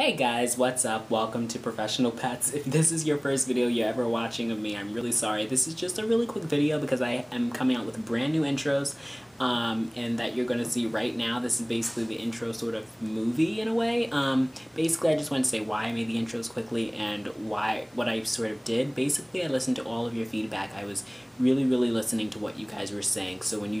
Hey guys, what's up? Welcome to Professional Pets. If this is your first video you're ever watching of me, I'm really sorry. This is just a really quick video because I am coming out with brand new intros um, and that you're going to see right now. This is basically the intro sort of movie in a way. Um, basically, I just want to say why I made the intros quickly and why what I sort of did. Basically, I listened to all of your feedback. I was really, really listening to what you guys were saying. So when you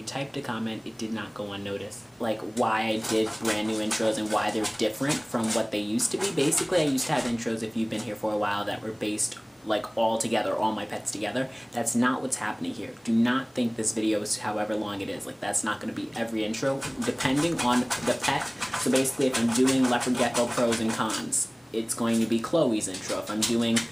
typed a comment, it did not go unnoticed. Like why I did brand new intros and why they're different from what they used to be. Basically, I used to have intros, if you've been here for a while, that were based like all together, all my pets together. That's not what's happening here. Do not think this video is however long it is. Like that's not going to be every intro, depending on the pet. So basically, if I'm doing leopard gecko pros and cons, it's going to be Chloe's intro. If I'm doing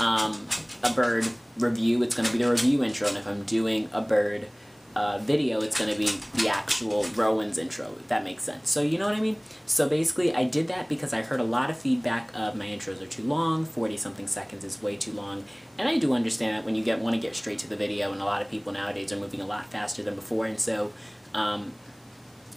um, a bird review, it's going to be the review intro. And if I'm doing a bird uh, video, it's going to be the actual Rowan's intro, if that makes sense. So you know what I mean? So basically, I did that because I heard a lot of feedback of my intros are too long, 40-something seconds is way too long, and I do understand that when you get want to get straight to the video, and a lot of people nowadays are moving a lot faster than before, and so um,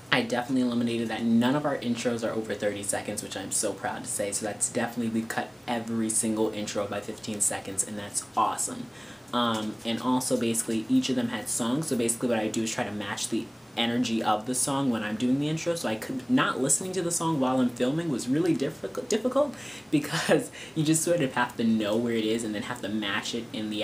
I definitely eliminated that. None of our intros are over 30 seconds, which I'm so proud to say. So that's definitely, we cut every single intro by 15 seconds, and that's awesome. Um, and also, basically, each of them had songs. So basically, what I do is try to match the energy of the song when I'm doing the intro. So I could not listening to the song while I'm filming was really difficult difficult because you just sort of have to know where it is and then have to match it in the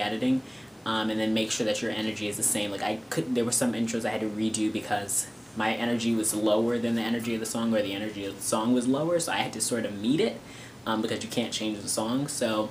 editing. Um, and then make sure that your energy is the same. Like I could, there were some intros I had to redo because my energy was lower than the energy of the song, or the energy of the song was lower, so I had to sort of meet it um, because you can't change the song. So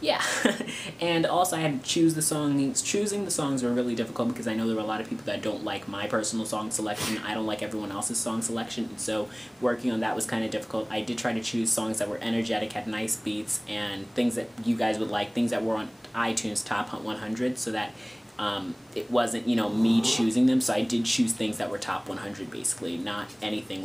yeah, and also I had to choose the songs. Choosing the songs were really difficult because I know there were a lot of people that don't like my personal song selection. I don't like everyone else's song selection, and so working on that was kind of difficult. I did try to choose songs that were energetic, had nice beats, and things that you guys would like, things that were on iTunes Top 100, so that um, it wasn't, you know, me choosing them, so I did choose things that were top 100, basically, not anything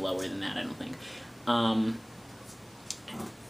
lower than that, I don't think. Um,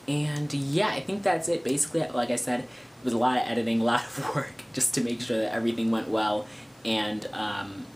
and yeah, I think that's it. Basically, like I said, it was a lot of editing, a lot of work, just to make sure that everything went well, and um,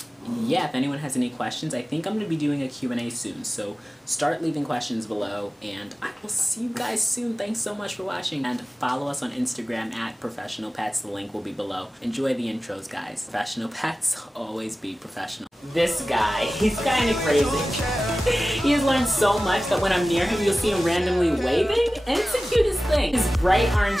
yeah, if anyone has any questions, I think I'm going to be doing a Q&A soon, so start leaving questions below, and I will see you guys soon. Thanks so much for watching, and follow us on Instagram at Professional Pets. The link will be below. Enjoy the intros, guys. Professional pets, always be professional. This guy, he's kind of crazy. He has learned so much that when I'm near him, you'll see him randomly waving, and it's the cutest thing. His bright orange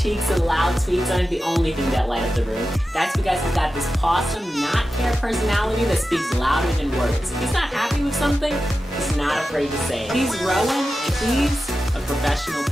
cheeks and loud tweets aren't the only thing that light up the room. That's because he's got this awesome, not care personality that speaks louder than words. If he's not happy with something, he's not afraid to say it. He's Rowan, and he's a professional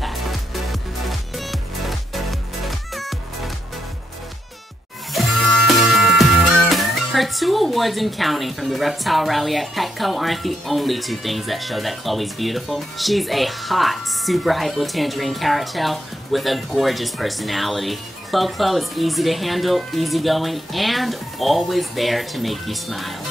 two awards and counting from the Reptile Rally at Petco aren't the only two things that show that Chloe's beautiful. She's a hot, super hypo tangerine carrot tail with a gorgeous personality. Clo Clo is easy to handle, easygoing, and always there to make you smile.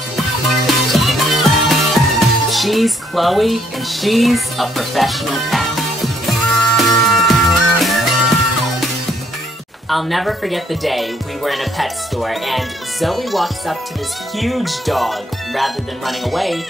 She's Chloe, and she's a professional pet. I'll never forget the day we were in a pet store and Zoe walks up to this huge dog rather than running away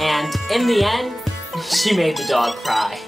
and in the end, she made the dog cry.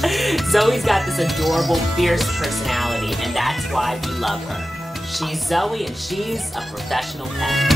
Zoe's got this adorable, fierce personality and that's why we love her. She's Zoe and she's a professional pet.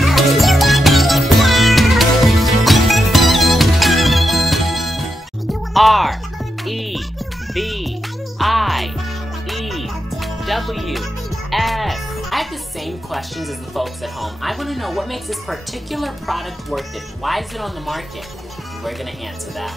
R E V I have the same questions as the folks at home. I want to know what makes this particular product worth it. Why is it on the market? We're going to answer that.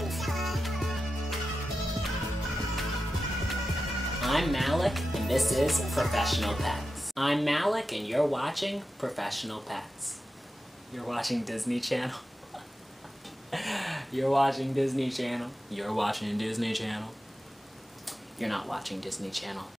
I'm Malik, and this is Professional Pets. I'm Malik, and you're watching Professional Pets. You're watching Disney Channel. You're watching Disney Channel. You're watching Disney Channel. You're not watching Disney Channel.